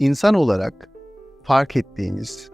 insan olarak fark ettiğimiz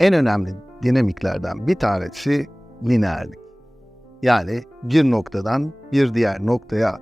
en önemli dinamiklerden bir tanesi lineerlik. Yani bir noktadan bir diğer noktaya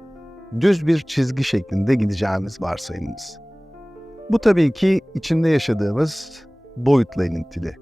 düz bir çizgi şeklinde gideceğimiz varsayımımız. Bu tabii ki içinde yaşadığımız boyutla ilintili.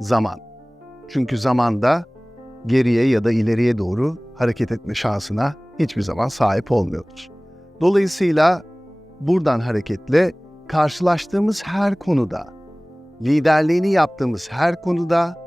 Zaman. Çünkü zamanda geriye ya da ileriye doğru hareket etme şansına hiçbir zaman sahip olmuyoruz. Dolayısıyla buradan hareketle karşılaştığımız her konuda, liderliğini yaptığımız her konuda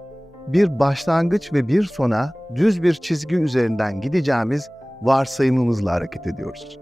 bir başlangıç ve bir sona düz bir çizgi üzerinden gideceğimiz varsayımımızla hareket ediyoruz.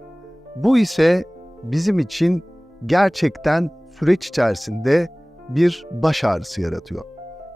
Bu ise bizim için gerçekten süreç içerisinde bir baş ağrısı yaratıyor.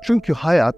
Çünkü hayat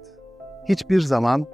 hiçbir zaman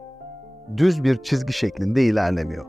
düz bir çizgi şeklinde ilerlemiyor.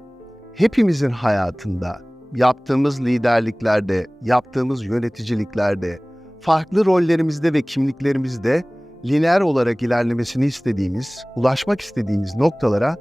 Hepimizin hayatında, yaptığımız liderliklerde, yaptığımız yöneticiliklerde, farklı rollerimizde ve kimliklerimizde lineer olarak ilerlemesini istediğimiz, ulaşmak istediğimiz noktalara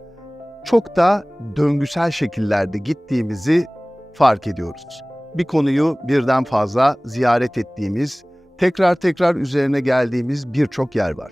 çok da döngüsel şekillerde gittiğimizi fark ediyoruz. Bir konuyu birden fazla ziyaret ettiğimiz, tekrar tekrar üzerine geldiğimiz birçok yer var.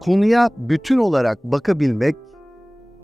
Konuya bütün olarak bakabilmek,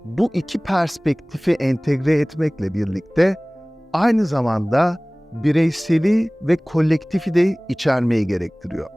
bu iki perspektifi entegre etmekle birlikte aynı zamanda bireyseli ve kolektifi de içermeyi gerektiriyor.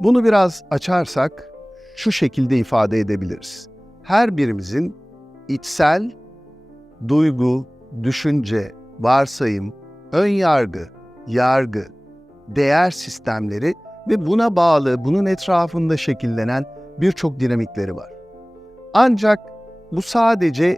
Bunu biraz açarsak şu şekilde ifade edebiliriz. Her birimizin içsel duygu, düşünce, varsayım, ön yargı, yargı, değer sistemleri ve buna bağlı, bunun etrafında şekillenen birçok dinamikleri var. Ancak bu sadece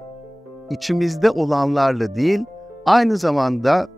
içimizde olanlarla değil, aynı zamanda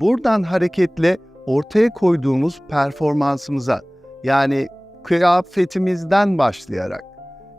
buradan hareketle ortaya koyduğumuz performansımıza yani kıyafetimizden başlayarak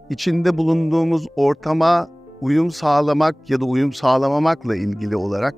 içinde bulunduğumuz ortama uyum sağlamak ya da uyum sağlamamakla ilgili olarak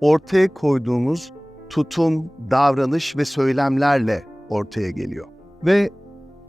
ortaya koyduğumuz tutum, davranış ve söylemlerle ortaya geliyor. Ve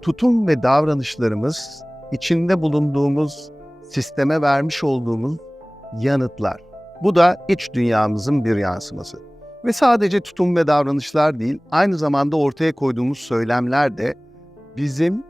tutum ve davranışlarımız içinde bulunduğumuz sisteme vermiş olduğumuz yanıtlar. Bu da iç dünyamızın bir yansıması. Ve sadece tutum ve davranışlar değil, aynı zamanda ortaya koyduğumuz söylemler de bizim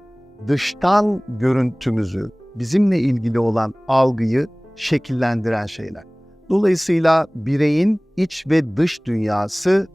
dıştan görüntümüzü, bizimle ilgili olan algıyı şekillendiren şeyler. Dolayısıyla bireyin iç ve dış dünyası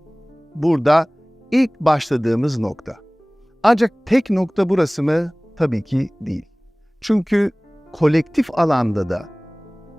burada ilk başladığımız nokta. Ancak tek nokta burası mı? Tabii ki değil. Çünkü kolektif alanda da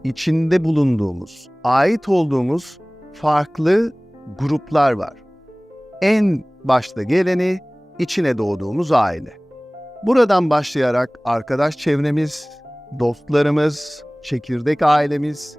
içinde bulunduğumuz, ait olduğumuz farklı gruplar var. En başta geleni içine doğduğumuz aile. Buradan başlayarak arkadaş çevremiz, dostlarımız, çekirdek ailemiz,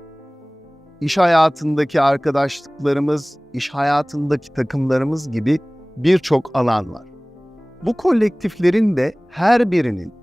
iş hayatındaki arkadaşlıklarımız, iş hayatındaki takımlarımız gibi birçok alan var. Bu kolektiflerin de her birinin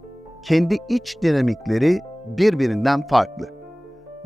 kendi iç dinamikleri birbirinden farklı.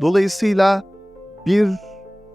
Dolayısıyla bir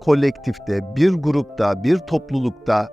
kolektifte, bir grupta, bir toplulukta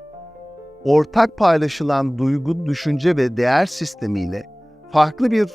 ortak paylaşılan duygu, düşünce ve değer sistemiyle farklı bir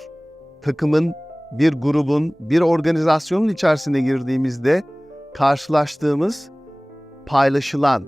takımın, bir grubun, bir organizasyonun içerisine girdiğimizde karşılaştığımız paylaşılan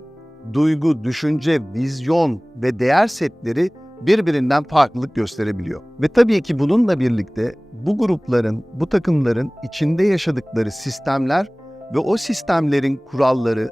duygu, düşünce, vizyon ve değer setleri birbirinden farklılık gösterebiliyor. Ve tabii ki bununla birlikte bu grupların, bu takımların içinde yaşadıkları sistemler ve o sistemlerin kuralları,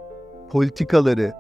politikaları,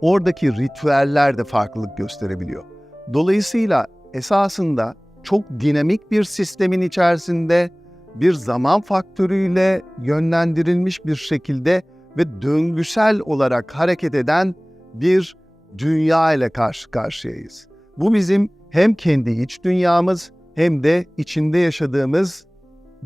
oradaki ritüeller de farklılık gösterebiliyor. Dolayısıyla esasında çok dinamik bir sistemin içerisinde bir zaman faktörüyle yönlendirilmiş bir şekilde ve döngüsel olarak hareket eden bir dünya ile karşı karşıyayız. Bu bizim hem kendi iç dünyamız hem de içinde yaşadığımız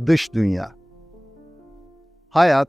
dış dünya. Hayat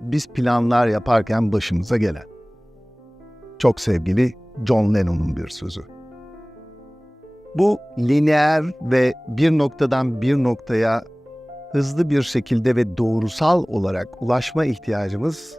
biz planlar yaparken başımıza gelen. Çok sevgili John Lennon'un bir sözü. Bu lineer ve bir noktadan bir noktaya hızlı bir şekilde ve doğrusal olarak ulaşma ihtiyacımız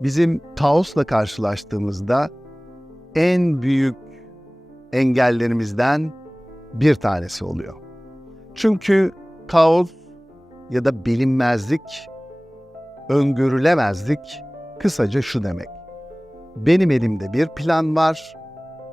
bizim kaosla karşılaştığımızda en büyük engellerimizden bir tanesi oluyor. Çünkü kaos ya da bilinmezlik, öngörülemezlik kısaca şu demek. Benim elimde bir plan var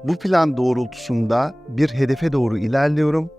Bu plan doğrultusunda bir hedefe doğru ilerliyorum.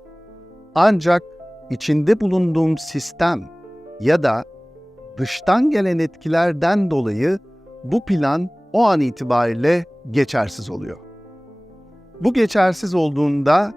Ancak içinde bulunduğum sistem ya da dıştan gelen etkilerden dolayı bu plan o an itibariyle geçersiz oluyor. Bu geçersiz olduğunda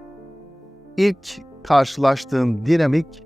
ilk karşılaştığım dinamik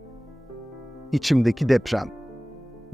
içimdeki deprem.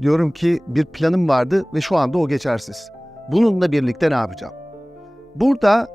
Diyorum ki bir planım vardı ve şu anda o geçersiz. Bununla birlikte ne yapacağım? Burada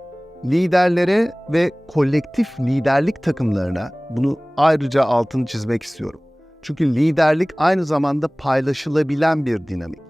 liderlere ve kolektif liderlik takımlarına bunu ayrıca altını çizmek istiyorum. Çünkü liderlik aynı zamanda paylaşılabilen bir dinamik.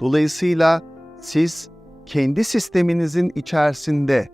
Dolayısıyla siz kendi sisteminizin içerisinde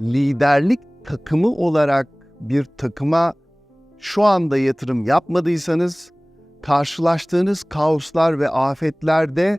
liderlik takımı olarak bir takıma şu anda yatırım yapmadıysanız karşılaştığınız kaoslar ve afetlerde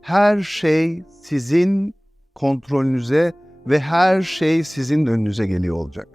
her şey sizin kontrolünüze ve her şey sizin önünüze geliyor olacak.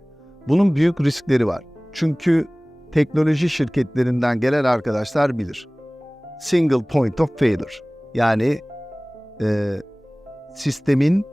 Bunun büyük riskleri var. Çünkü teknoloji şirketlerinden gelen arkadaşlar bilir. Single point of failure yani e, sistemin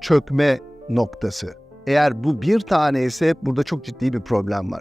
çökme noktası. Eğer bu bir tane ise burada çok ciddi bir problem var.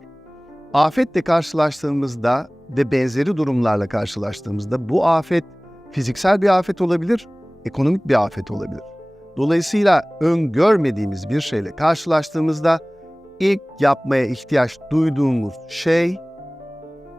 Afetle karşılaştığımızda ve benzeri durumlarla karşılaştığımızda bu afet fiziksel bir afet olabilir, ekonomik bir afet olabilir. Dolayısıyla öngörmediğimiz bir şeyle karşılaştığımızda ilk yapmaya ihtiyaç duyduğumuz şey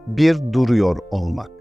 bir duruyor olmak.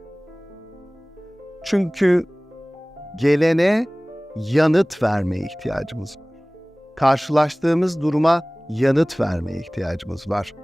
Çünkü gelene yanıt vermeye ihtiyacımız var. Karşılaştığımız duruma yanıt vermeye ihtiyacımız var.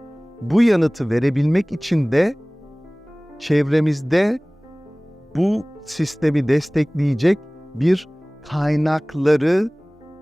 Bu yanıtı verebilmek için de çevremizde bu sistemi destekleyecek bir kaynakları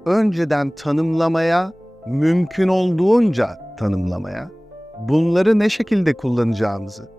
önceden tanımlamaya, mümkün olduğunca tanımlamaya, bunları ne şekilde kullanacağımızı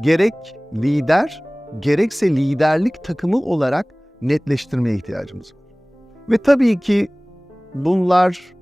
gerek lider gerekse liderlik takımı olarak netleştirmeye ihtiyacımız var. Ve tabii ki bunlar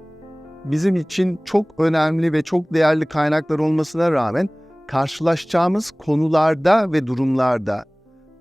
bizim için çok önemli ve çok değerli kaynaklar olmasına rağmen karşılaşacağımız konularda ve durumlarda,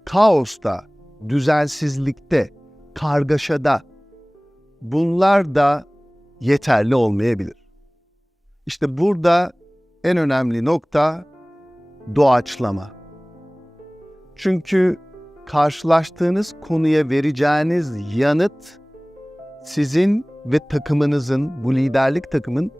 kaosta, düzensizlikte, kargaşada bunlar da yeterli olmayabilir. İşte burada en önemli nokta doğaçlama. Çünkü karşılaştığınız konuya vereceğiniz yanıt sizin ve takımınızın, bu liderlik takımın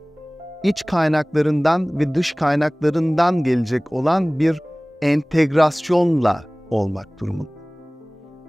iç kaynaklarından ve dış kaynaklarından gelecek olan bir entegrasyonla olmak durumunda.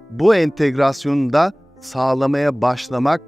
Bu entegrasyonu da sağlamaya başlamak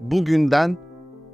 bugünden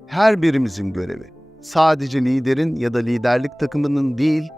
her birimizin görevi. Sadece liderin ya da liderlik takımının değil,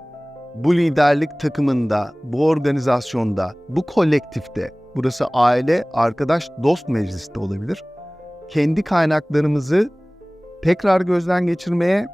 bu liderlik takımında, bu organizasyonda, bu kolektifte, burası aile, arkadaş, dost meclisi olabilir. Kendi kaynaklarımızı tekrar gözden geçirmeye,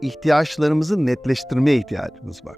ihtiyaçlarımızı netleştirmeye ihtiyacımız var.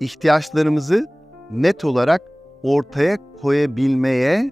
İhtiyaçlarımızı net olarak ortaya koyabilmeye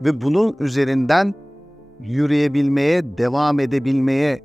ve bunun üzerinden yürüyebilmeye, devam edebilmeye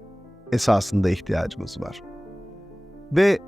esasında ihtiyacımız var. Ve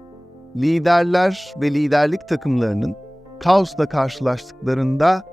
liderler ve liderlik takımlarının kaosla karşılaştıklarında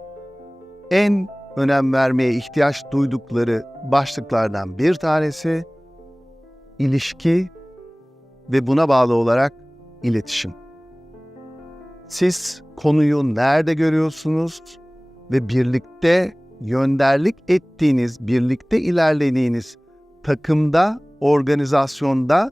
en önem vermeye ihtiyaç duydukları başlıklardan bir tanesi ilişki ve buna bağlı olarak iletişim. Siz konuyu nerede görüyorsunuz ve birlikte yönderlik ettiğiniz, birlikte ilerlediğiniz takımda, organizasyonda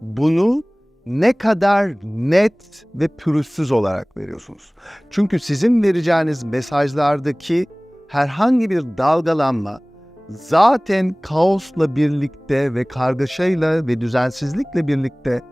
bunu ne kadar net ve pürüzsüz olarak veriyorsunuz. Çünkü sizin vereceğiniz mesajlardaki herhangi bir dalgalanma zaten kaosla birlikte ve kargaşayla ve düzensizlikle birlikte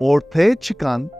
ortaya çıkan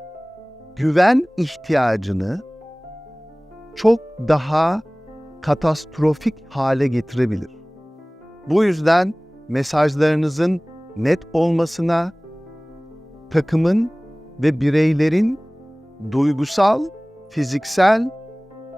güven ihtiyacını çok daha katastrofik hale getirebilir. Bu yüzden mesajlarınızın net olmasına, takımın ve bireylerin duygusal, fiziksel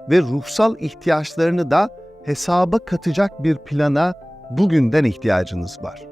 ve ruhsal ihtiyaçlarını da hesaba katacak bir plana bugünden ihtiyacınız var.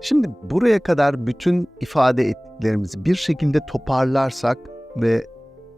Şimdi buraya kadar bütün ifade ettiklerimizi bir şekilde toparlarsak ve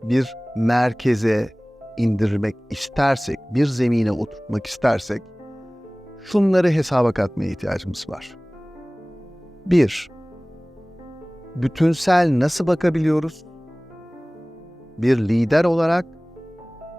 bir merkeze indirmek istersek, bir zemine oturtmak istersek şunları hesaba katmaya ihtiyacımız var. Bir, bütünsel nasıl bakabiliyoruz? Bir lider olarak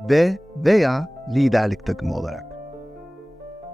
ve veya liderlik takımı olarak.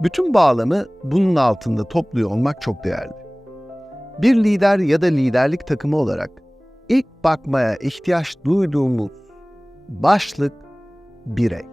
Bütün bağlamı bunun altında topluyor olmak çok değerli. Bir lider ya da liderlik takımı olarak ilk bakmaya ihtiyaç duyduğumuz başlık birey.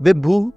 Ve bu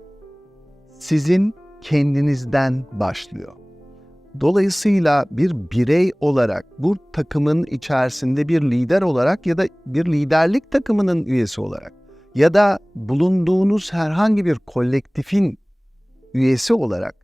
sizin kendinizden başlıyor. Dolayısıyla bir birey olarak bu takımın içerisinde bir lider olarak ya da bir liderlik takımının üyesi olarak ya da bulunduğunuz herhangi bir kolektifin üyesi olarak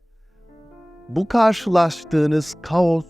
bu karşılaştığınız kaos,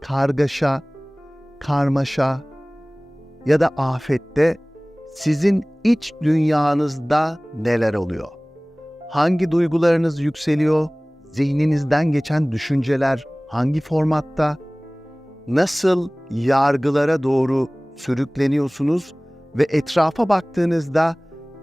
kargaşa, karmaşa ya da afette sizin iç dünyanızda neler oluyor? Hangi duygularınız yükseliyor? Zihninizden geçen düşünceler hangi formatta? Nasıl yargılara doğru sürükleniyorsunuz ve etrafa baktığınızda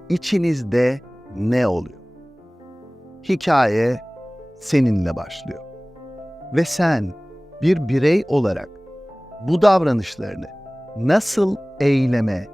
içinizde ne oluyor? Hikaye seninle başlıyor. Ve sen bir birey olarak bu davranışlarını nasıl eyleme,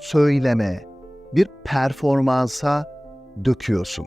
söyleme, bir performansa döküyorsun?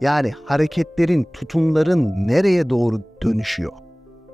Yani hareketlerin, tutumların nereye doğru dönüşüyor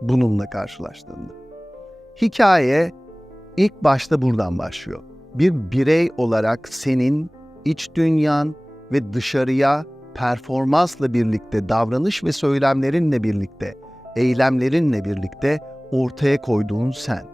bununla karşılaştığında? Hikaye ilk başta buradan başlıyor. Bir birey olarak senin iç dünyan ve dışarıya performansla birlikte, davranış ve söylemlerinle birlikte, eylemlerinle birlikte ortaya koyduğun sen.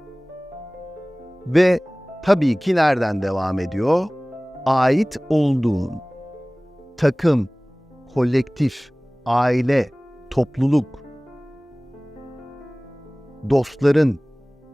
Ve tabii ki nereden devam ediyor? Ait olduğun takım, kolektif, aile, topluluk, dostların,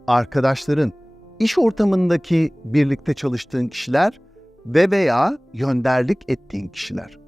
arkadaşların, iş ortamındaki birlikte çalıştığın kişiler ve veya yönderlik ettiğin kişiler.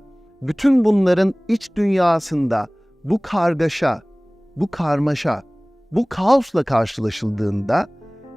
Bütün bunların iç dünyasında bu kargaşa, bu karmaşa, bu kaosla karşılaşıldığında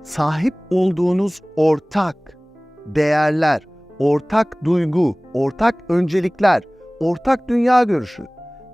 sahip olduğunuz ortak değerler, ortak duygu, ortak öncelikler, ortak dünya görüşü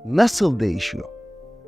nasıl değişiyor?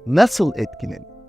Nasıl etkileniyor?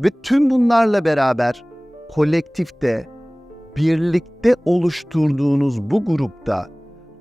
Ve tüm bunlarla beraber kolektifte, birlikte oluşturduğunuz bu grupta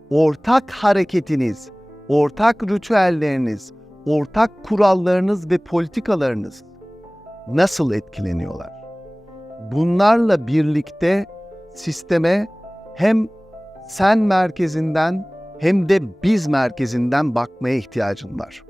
ortak hareketiniz, ortak ritüelleriniz, ortak kurallarınız ve politikalarınız nasıl etkileniyorlar? Bunlarla birlikte sisteme hem sen merkezinden hem de biz merkezinden bakmaya ihtiyacın var.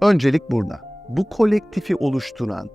Öncelik burada. Bu kolektifi oluşturan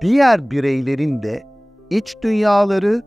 diğer bireylerin de iç dünyaları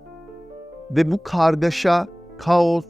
ve bu kargaşa, kaos,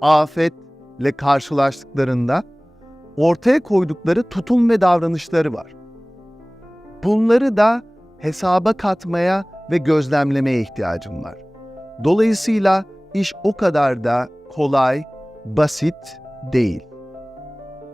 afetle karşılaştıklarında ortaya koydukları tutum ve davranışları var. Bunları da hesaba katmaya ve gözlemlemeye ihtiyacım var. Dolayısıyla iş o kadar da kolay, basit değil.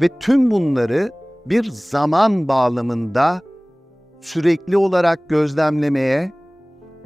Ve tüm bunları bir zaman bağlamında sürekli olarak gözlemlemeye,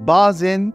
bazen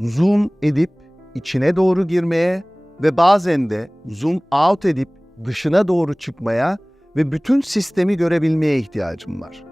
zoom edip içine doğru girmeye ve bazen de zoom out edip dışına doğru çıkmaya ve bütün sistemi görebilmeye ihtiyacım var.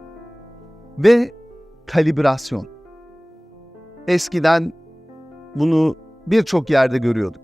Ve kalibrasyon. Eskiden bunu birçok yerde görüyorduk.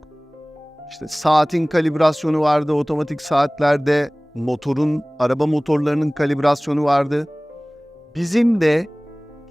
İşte saatin kalibrasyonu vardı otomatik saatlerde, motorun, araba motorlarının kalibrasyonu vardı. Bizim de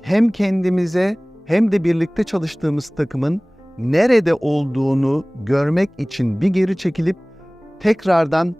hem kendimize hem de birlikte çalıştığımız takımın nerede olduğunu görmek için bir geri çekilip tekrardan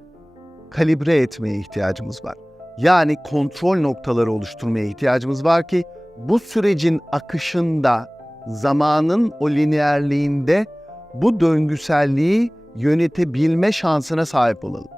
kalibre etmeye ihtiyacımız var. Yani kontrol noktaları oluşturmaya ihtiyacımız var ki bu sürecin akışında, zamanın o lineerliğinde bu döngüselliği yönetebilme şansına sahip olalım.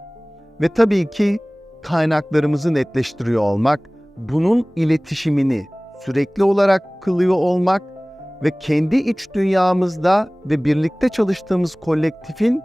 Ve tabii ki kaynaklarımızı netleştiriyor olmak, bunun iletişimini sürekli olarak kılıyor olmak ve kendi iç dünyamızda ve birlikte çalıştığımız kolektifin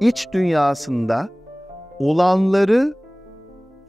iç dünyasında olanları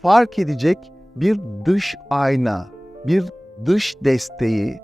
fark edecek bir dış ayna, bir dış desteği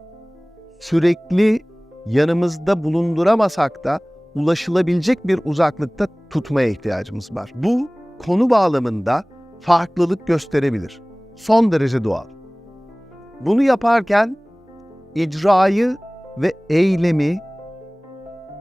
sürekli yanımızda bulunduramasak da ulaşılabilecek bir uzaklıkta tutmaya ihtiyacımız var. Bu konu bağlamında farklılık gösterebilir. Son derece doğal. Bunu yaparken icrayı ve eylemi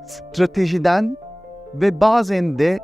stratejiden ve bazen de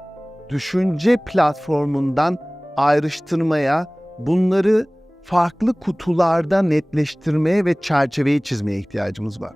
düşünce platformundan ayrıştırmaya, bunları farklı kutularda netleştirmeye ve çerçeveyi çizmeye ihtiyacımız var.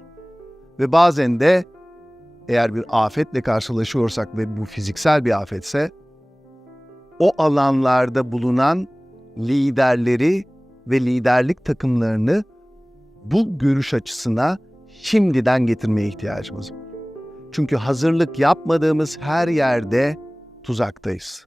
Ve bazen de eğer bir afetle karşılaşıyorsak ve bu fiziksel bir afetse o alanlarda bulunan liderleri ve liderlik takımlarını bu görüş açısına şimdiden getirmeye ihtiyacımız var. Çünkü hazırlık yapmadığımız her yerde tuzaktayız.